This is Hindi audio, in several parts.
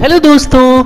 हेलो दोस्तों,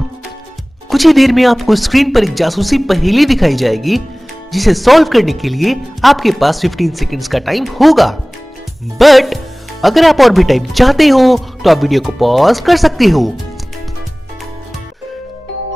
कुछ ही देर में आपको स्क्रीन पर एक जासूसी पहेली दिखाई जाएगी, जिसे सॉल्व करने के लिए आपके पास 15 सेकंड्स का टाइम होगा। बट अगर आप और भी टाइम चाहते हो तो आप वीडियो को पॉज कर सकते हो।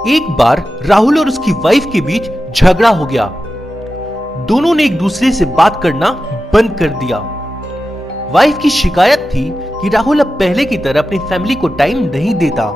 एक बार राहुल और उसकी वाइफ के बीच झगड़ा हो गया। दोनों ने एक दूसरे से बात करना बंद कर दिया। वाइफ की शिकायत थी कि राहुल अब पहले की तरह अपनी फैमिली को टाइम नहीं देता।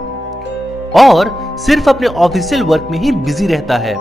और सिर्फ़ अपने ऑफिशियल वर्क में ही बिज़ी रहता है।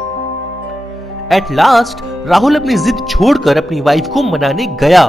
एट लास्ट राहुल अपनी जिद छोड़कर अपनी वाइफ को मनाने गया।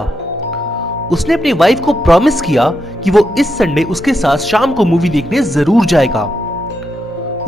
उसने अपनी वाइफ को प्रॉमिस किया कि वो इस संडे उसके साथ शाम को मूवी देखने ज़रूर जाएगा।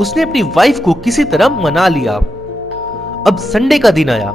उसने अपनी वाइफ को किसी तरह मना लिया। अब संडे का दिन आया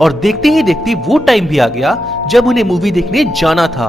और देखते ही देखते वो टाइम भी आ गया जब उन्हें मूवी देखने जाना था।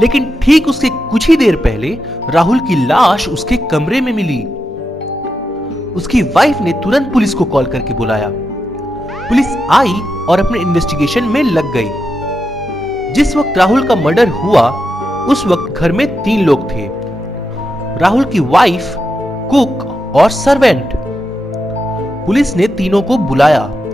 लेकिन ठीक उसके कुछ ही देर पहले राहुल की लाश उसके कमरे में मिली। उसकी वाइफ ने तुरंत पुलिस को कॉल करके बुलाया। पुलिस आई और अपने इन्वेस्टिगेशन में लग गई। जिस वक्त राहुल का मर्डर हुआ, उस वक्त घर में तीन लोग थे। राहुल की वाइफ, कुक और सर्वेंट। पुलिस ने तीनों को बुलाया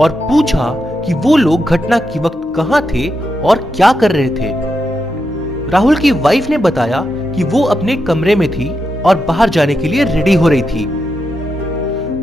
और पूछा कि वो लोग घटना के वक्त कहाँ थे और क्या कर रहे थे। राहुल की वाइफ ने बताया कि वो अपने कमरे में थी और बाहर जाने के लिए रेडी हो रही थी।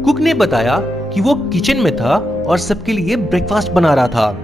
कुक ने बताया कि वो किचन में था और सबके लिए ब्रेकफास्ट बना रहा था।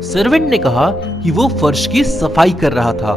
सर्वेंट ने कहा कि वो फर्श की सफ़ाई कर रहा था।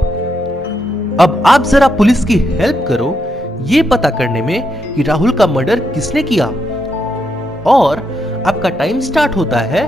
अब आप जरा पुलिस की हेल्प करो, ये पता करने में कि राहुल का मर्डर किसने किया। और आपका टाइम स्टार्ट होता है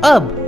अब।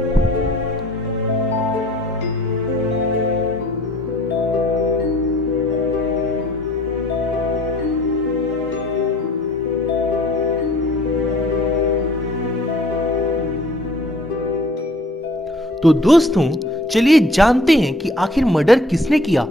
तो दोस्तों चलिए जानते हैं कि आखिर मर्डर किसने किया।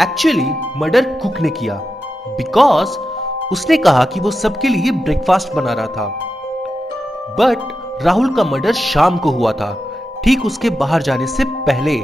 एक्चुअली मर्डर कुक ने किया। बिकॉज़ उसने कहा कि वो सबके लिए ब्रेकफास्ट बना रहा था। बट राहुल का मर्डर शाम को हुआ था। ठीक उसके बाहर जाने से पहले।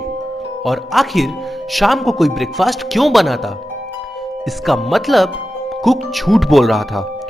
और आखिर शाम को कोई ब्रेकफास्ट क्यों बना था? इसका मतलब कुक झूठ बोल रहा था।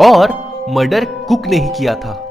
और मर्डर कुक ने ही किया था।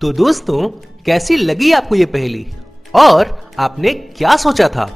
तो दोस्तों, कैसी लगी आपको ये पहेली? और आपने क्या सोचा था?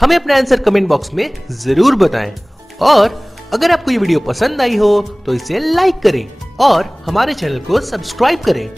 हमें अपना आंसर कमेंट बॉक्स में ज़रूर बताएँ। और अगर आपको ये वीडियो पसंद आई हो तो इसे लाइक करें और हमारे चैनल को सब्सक्राइब करें।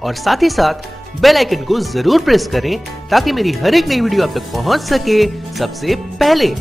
और साथ ही साथ बेल आइकन को ज़रूर प्रेस करें, ताकि मेरी हर एक नई वीडियो आप तक पहुँच सके सबसे पहले।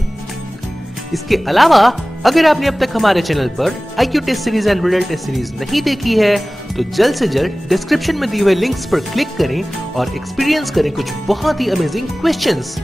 इसके अलावा, अगर आपने अब तक हमारे चैनल पर IQ test series and riddle test series नहीं देखी है तो जल्द से जल्द डिस्क्रिप्शन में दिए हुए लिंक्स पर क्लिक करें और एक्सपीरियंस करें कुछ बहुत ही अमेजिंग क्वेश्चंस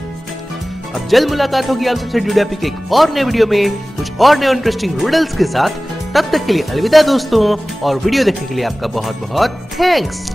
अब जल्द मुलाकात होगी आप सबसे ड्यूडापी के एक और नए वीडियो में, कुछ और नए इंटरेस्टिंग रूडल्स के साथ। तब तक के लिए अलविदा दोस्तों और वीडियो देखने के लिए आपका बहुत बहुत थैंक्स